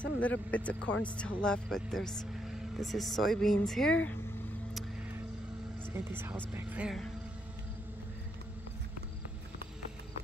some little bits of corn still left, but there's, this is soybeans here. There's Andy's house back there.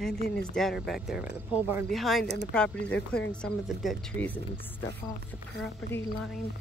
Andy and his dad are back there by the pole barn behind and the property. They're clearing some of the dead trees and stuff off the property line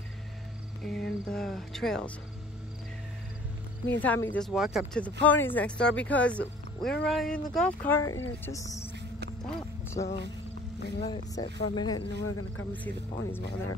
and the trails. Me and Tommy just walked up to the ponies next door because we were riding the golf cart and it just stopped. So gonna let it sit for a minute and then we're gonna come and see the ponies while they're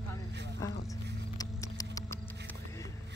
out.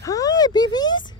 Hi, babies.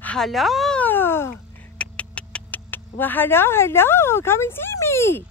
Hello. Well, hello, hello. Come and see me.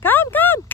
Come, come.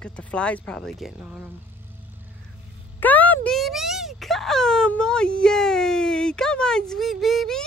Got the flies probably getting on them. Come, baby. Come. Oh, yay. Come on, sweet baby.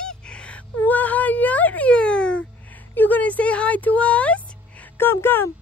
Well, hello there. You gonna say hi to us? Come, come.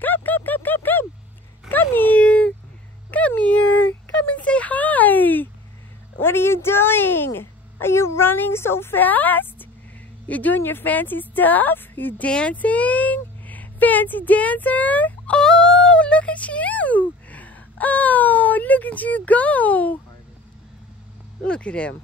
Come, come, come, come, come. Come here. Come here. Come and say hi. What are you doing? Are you running so fast? You're doing your fancy stuff? You dancing? Fancy dancer? Oh, look at you. Oh, look at you go. Look at him.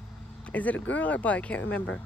Is it a girl or boy? I can't remember.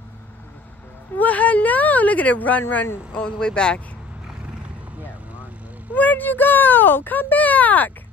Well, hello. Look at it run, run all the way back. Where'd you go? Come back.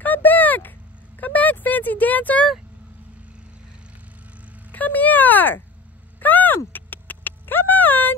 Come back. Come back, fancy dancer. Come here. Come. Come on.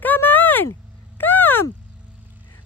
Come on. Come.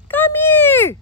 Come here.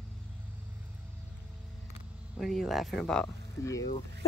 What are you laughing about? You.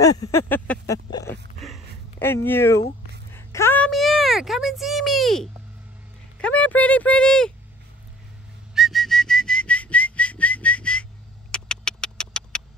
and you. Come here. Come and see me. Come here, pretty, pretty.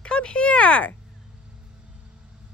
Come here.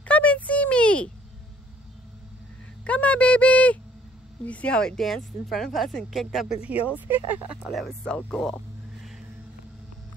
Come and see me. Come on, baby. You see how it danced in front of us and kicked up its heels? oh, that was so cool.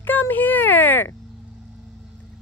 Come here.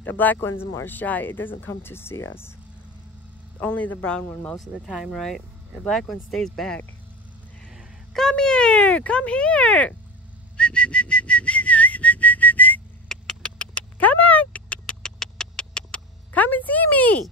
The black one's more shy. It doesn't come to see us. Only the brown one most of the time, right? The black one stays back. Come here. Come here. Come on. Come and see me.